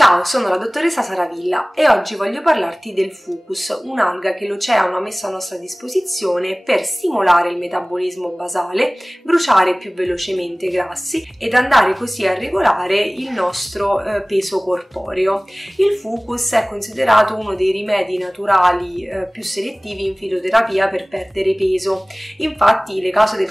Ciao, sono la dottoressa Saravilla e oggi voglio parlarti del fucus, un'alga che l'oceano ha messo a nostra disposizione per stimolare il metabolismo basale, bruciare più velocemente i grassi ed andare così a regolare il nostro eh, peso corporeo. Il fucus è considerato uno dei rimedi naturali eh, più selettivi in fitoterapia per perdere peso. Infatti le cause del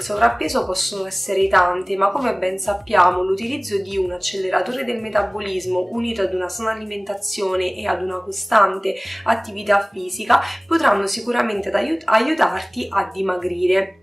sovrappeso possono essere tante, ma come ben sappiamo l'utilizzo di un acceleratore del metabolismo unito ad una sana alimentazione e ad una costante attività fisica potranno sicuramente aiut- aiutarti a dimagrire.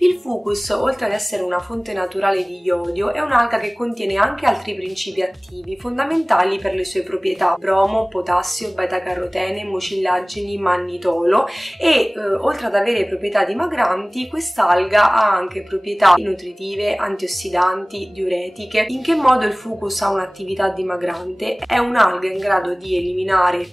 Il fucus, oltre ad essere una fonte naturale di iodio, è un'alga che contiene anche altri principi attivi fondamentali per le sue proprietà: bromo, potassio, beta-carotene, mucillagini, mannitolo e eh, oltre ad avere proprietà dimagranti, quest'alga ha anche proprietà nutritive, antiossidanti, diuretiche. In che modo il fucus ha un'attività dimagrante? È un'alga in grado di eliminare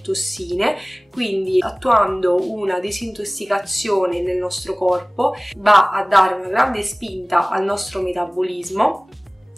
tossine, quindi attuando una disintossicazione nel nostro corpo va a dare una grande spinta al nostro metabolismo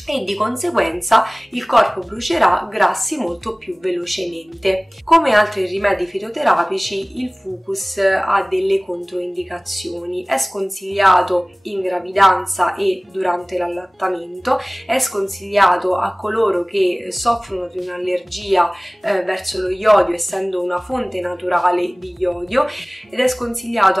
e di conseguenza il corpo brucerà grassi molto più velocemente. Come altri rimedi fitoterapici, il fucus ha delle controindicazioni. È sconsigliato in gravidanza e durante l'allattamento, è sconsigliato a coloro che soffrono di un'allergia eh, verso lo iodio, essendo una fonte naturale di iodio, ed è sconsigliato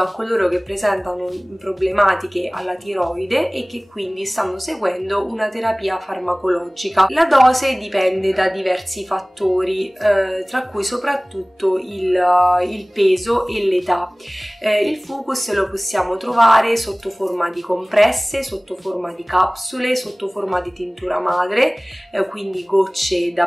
a coloro che presentano problematiche alla tiroide e che quindi stanno seguendo una terapia farmacologica. La dose dipende da diversi fattori, eh, tra cui soprattutto il, il peso e l'età. Eh, il fucus lo possiamo trovare sotto forma di compresse, sotto forma di capsule, sotto forma di tintura madre, eh, quindi gocce da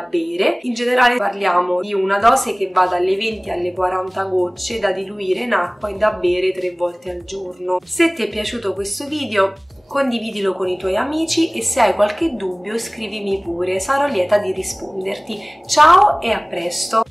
bere. In generale parliamo di una dose che va dalle 20 alle 40 gocce da diluire in acqua e da bere tre volte al giorno. Se ti è piaciuto questo video condividilo con i tuoi amici e se hai qualche dubbio scrivimi pure, sarò lieta di risponderti. Ciao e a presto!